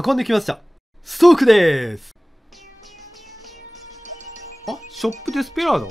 運んできました。ストークです。あショップデスペラード。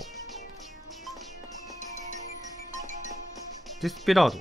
デスペラード。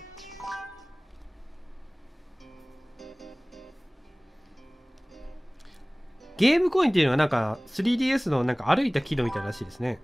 ゲームコインっていうのはなんか 3DS のなんか歩いた軌道みたいらしいですね。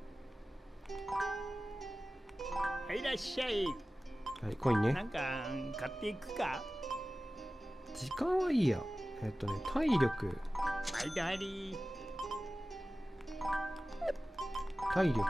いらっしゃい。はいコインね。なんか買っていくか？時間はいいやえっとね体力。体力。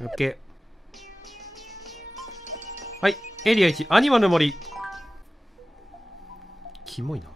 OK はいエリア1アニマルの森。キモいな。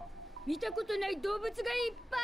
見たことない動物がいっぱい。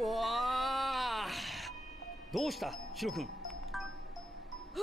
うわあどうした？シロ君ね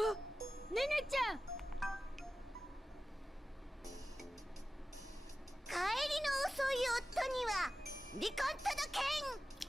ねちゃん。帰りの遅い夫には離婚届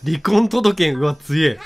離婚届けん？うわ強え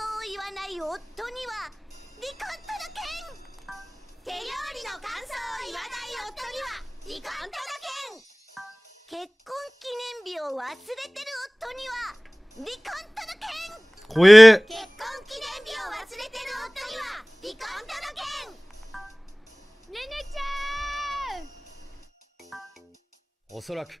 おそらく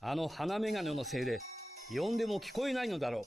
あの鼻眼鏡のせいで呼んでも聞こえないのだろ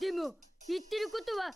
でも言ってることはい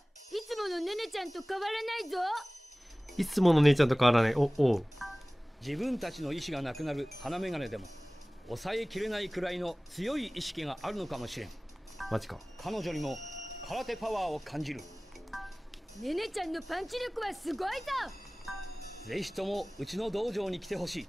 つものねねちゃんと変わらないぞ。いつもの姉ちゃんと変わらない。おおう。う自分たちの意志がなくなる鼻眼鏡でも抑えきれないくらいの強い意識があるのかもしれん。マジか。彼女にも空手パワーを感じる。ねねちゃんのパンチ力はすごいぞ。ぜひともうちの道場に来てほしい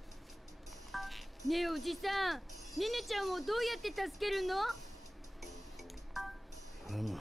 ねえおじさん。ねねちゃんをどうやって助けるの？うん。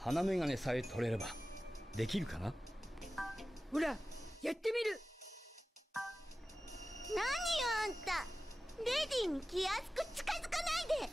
鼻眼鏡さえ取れればできるかな？ほらやってみる。何よあんた。レディーに気安く近づかないで。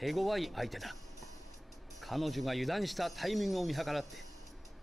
手強い相手だ。彼女が油断したタイミングを見計らって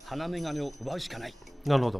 鼻眼鏡を奪うしかない。なるほど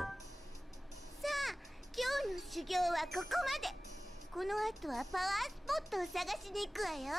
さあ今日の修行はここまで。この後はパワースポットを探しに行くわよ。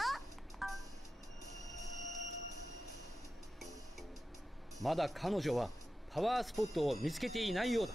まだ彼女はパワースポットを見つけていないよう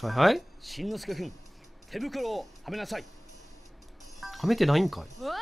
だ。はいはい。しんのすけくん手袋をはめなさい。はめてないんかい。パワ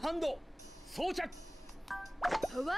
ーハンド装着。パワーハン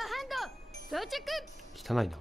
ド装着。汚いな。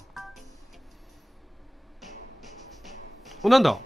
おなんだ？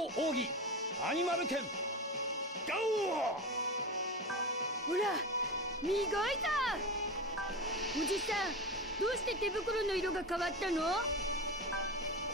これぞ奥義アニマル剣ガほら見ごいぞおじさんどうして手袋の色が変わったの？オ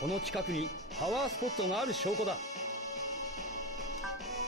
この近くにパワースポットがある証拠だ。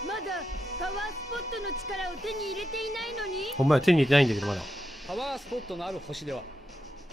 まだパワースポットの力を手に入れていないのに？ほんまや手に入れてないんだけどまだ。パワースポットのある星では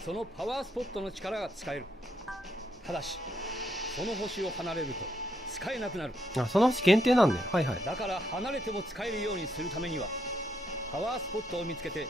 そのパワースポットの力が使える。ただしその星を離れると使えなくなる。あその星限定なんだ。よはいはい。だから離れても使えるようにするためにはパワースポットを見つけて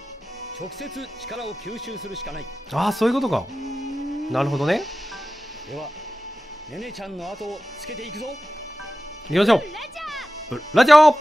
直接力を吸収するしかない。ああそういうことか。なるほどね。ではねねちゃんの後をつけていくぞ。行きましょう。ラジうラジオ。ャ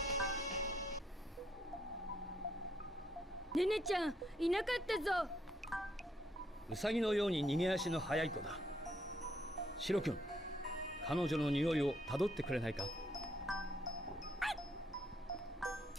ーねねちゃんいなかったぞ。ウサギのように逃げ足の速い子だ。シロ君彼女の匂いをたどってくれないか？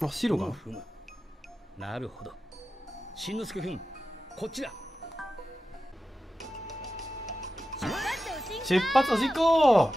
あ白が？なるほど。しんのすけ君こっちだ。出発を進行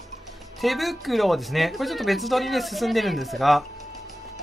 手袋はですねこれちょっと別撮りで進んでるんですが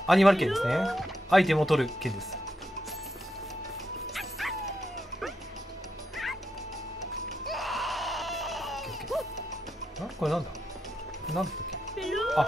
アニマル剣ですね。アイテムを取る剣ですあこれなんだ？なんだっけ？あ。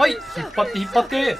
はい引っ張って引っ張って。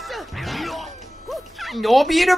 伸びる。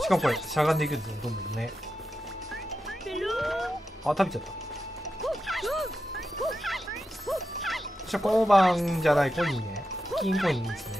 しかもこれしゃがんでいくんですねどんどんね。あ食べちゃった。チョコバンじゃないコインね。金コインですね。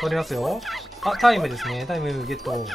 取りますよ。あタイムですね。タイムゲット。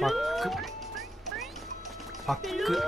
パック。パック。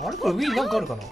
あれ？これ上になんかあるかな？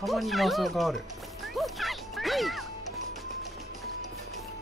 たまに謎がある。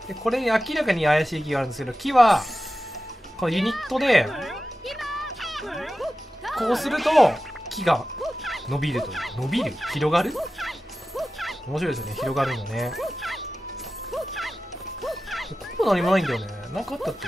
でこれ明らかに怪しい木があるんですけど木はこのユニットでこうすると木が伸びると伸びる？広がる？面白いですよね広がるのね。ここ何もないんだよね。なかあったっけ？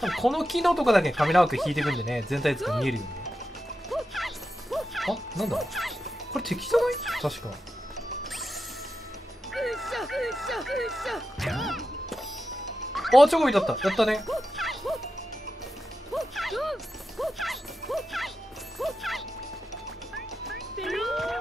多分この木のとこだけカメラワーク引いていくんでね全体図が見えるよね。あなんだ？これ敵じゃない？確か。あチョコビだった。やったね。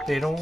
ペロン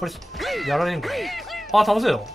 これやられんかあ楽しいよ。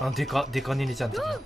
あでかでかねねちゃん的な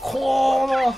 この。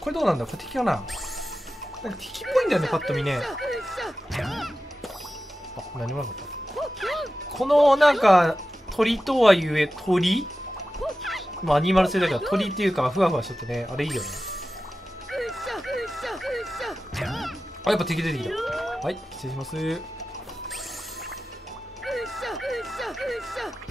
これどうなんだ？これ敵かな？なんか敵っぽいんだよねパッと見ね。あ何もなかった。このなんか鳥とはゆえ鳥？まあアニマル性だから鳥っていうかふわふわしとってね。あれいいよね。あやっぱ敵出てきた。はい失礼します。よい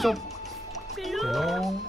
しょ。ペロン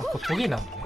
あこれトゲなんだね。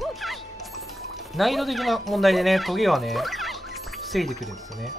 難易度的な問題でねトゲはね防いでくるんですよね。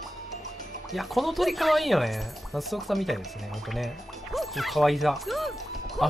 いやこの鳥かわいいよね。夏速さんみたいですねほんとね。この可愛さ。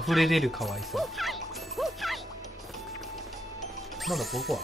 溢れ出る可愛さ。なんだここは？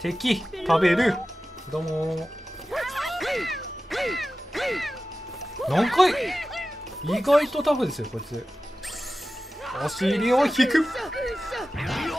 敵食べる。どうも。何回？意外とタフですよこいつ。お尻を引く。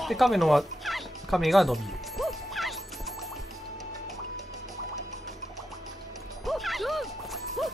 で亀のは亀が伸びる。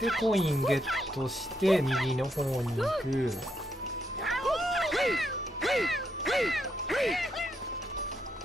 でコインゲットして右の方に行く。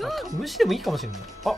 あ無視でもいいかもしれない。あ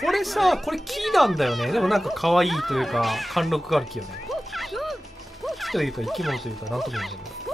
これさこれ木なんだよね。でもなんか可愛いというか貫禄がある木よね。木というか生き物というか何とも言うんだけど。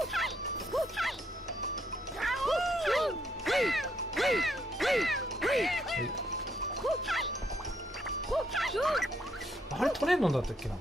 れんのだったっけな。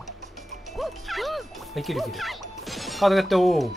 あいけるいけるカードゲット。オ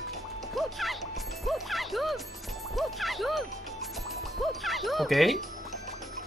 ッケー。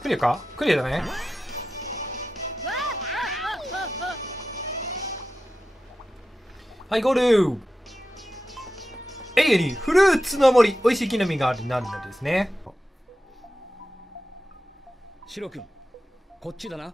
クリアか？クリアだね。はいゴール。エリアにフルーツの森。美味しい木の実がある。なるのですね。シロ君こっちだな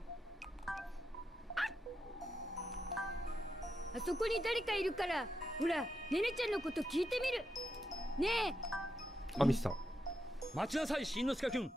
そこに誰かいるからほらねねちゃんのこと聞いてみる。ねあミスター待ちなさいしんのすけ君。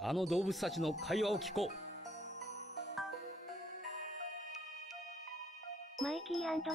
あの動物たちの会話を聞こう。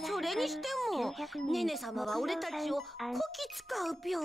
それにしてもねね様は俺たちをこき使うぴょん。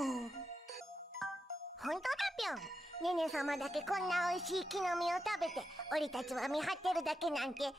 本当だぴょん。ねね様だけこんな美味しい木の実を食べて俺たちは見張ってるだけなんて辛い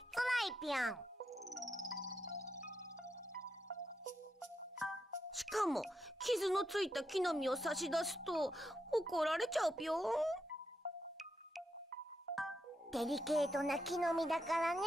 ぴょんしかも。傷のついた木の実を差し出すと怒られちゃうぴょん。デリケートな木の実だからね。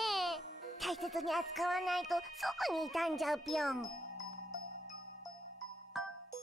大切に扱わないとそこに傷んじゃうぴょん。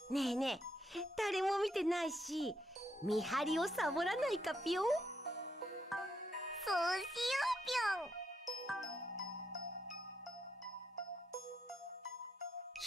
ねえねえ誰も見てないし見張りをサボらないかぴょん。そう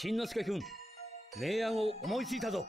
しよしんのすけ君明暗を思いついたぞ。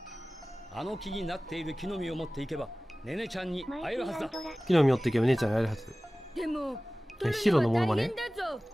あの木になっている木の実を持っていけばねねちゃんに会えるはずだ。木の実持っていけば姉ちゃんやるはず。でもえ白のモノマネ取るのは大変だぞ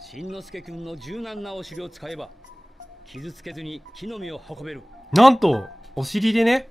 しんのすけくんの柔軟なお尻を使えば傷つけずに木の実を運べる。なんとお尻でね。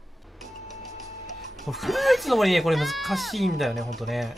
これフルーツの森ねこれ難しいんだよねほんとね。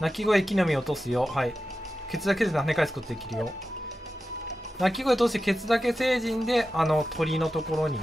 鳴き声木の実落とすよ。はいケツだけで跳ね返すことできるよ。鳴き声通してケツだけ成人で、あの、鳥のところに。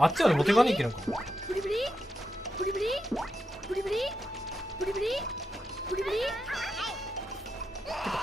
あっちはで持ってかねえけなか。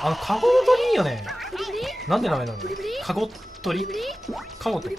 あの、カゴの鳥いいよね。なんで名前なの？カゴ鳥？カゴ鳥。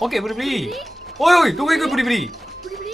オッケー、ブリブリおいおいどこ行く？ブリブリ。ブリブリ？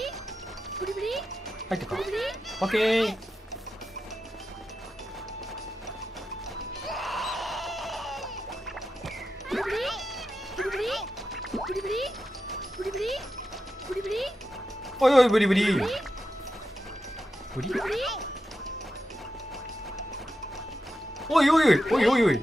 ブリブリ？入ってかオッケー。ブリブリ？ブリブリ？ブリブリ？ブリブリ？ブリブリおいおいブリブリ。ブリブリ？おいおいおいおいおいおい。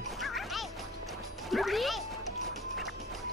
ブリブリ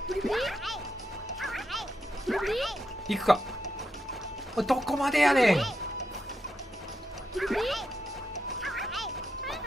ブリブリ？行くか。どこまでやねん。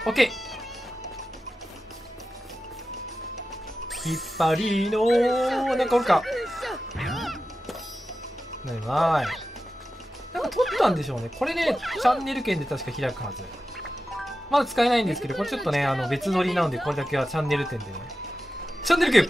オッケー。引っ張りのなんかおるか。なにわーい。なんか取ったんでしょうね。これねチャンネル権で確か開くはず。まだ使えないんですけどこれちょっとねあの別撮りなのでこれだけはチャンネル店でね。チャンネル権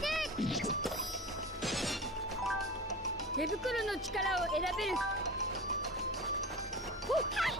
手袋の力を選べる。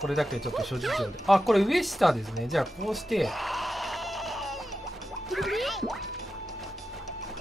これだけちょっと諸事情で。あこれ上下ですね。じゃあこうして。ブリブリ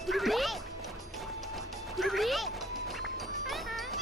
ブリブリブリブリ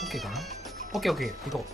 OK かな ?OKOK 行こ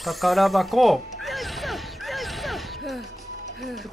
う。宝箱。こ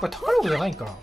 れ宝箱じゃないんかな？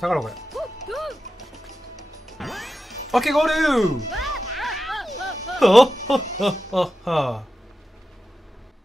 宝箱やおっ OK ゴールはっはっはっはっは。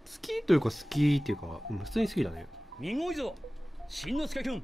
好きというか好きっていうか、うん、普通に好きだね。みごいぞ。しんのすけくん。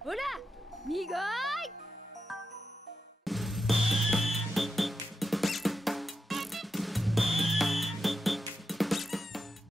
ほらみごい